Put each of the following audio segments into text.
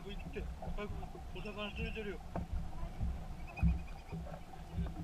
早く行って早くお魚釣れてるよ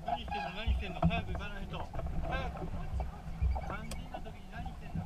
何してんの何してんの？早く行かないと。早く。肝心な時に何してんの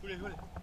ふれふれ。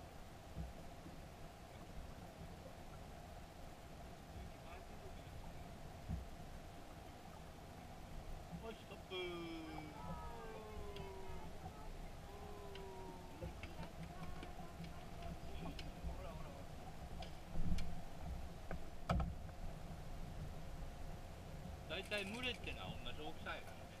大体群れってのは同じ大きさやからね。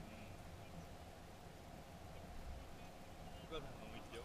うん。お母さんのも行ってよ。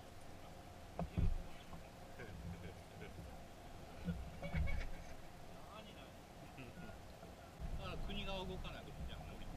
何何だから国が動かないことじゃん、森って。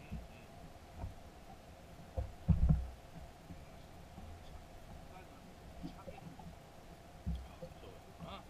うんうん。あそうだな。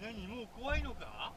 何も怖いのか？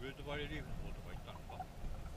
グレートバレーリーフの方とか行ったのか？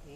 おお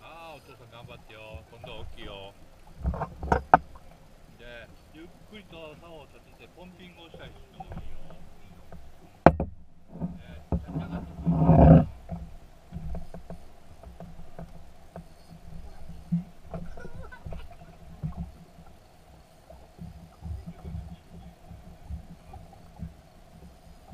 ああお父さん頑張ってよ。今度は大きいよ。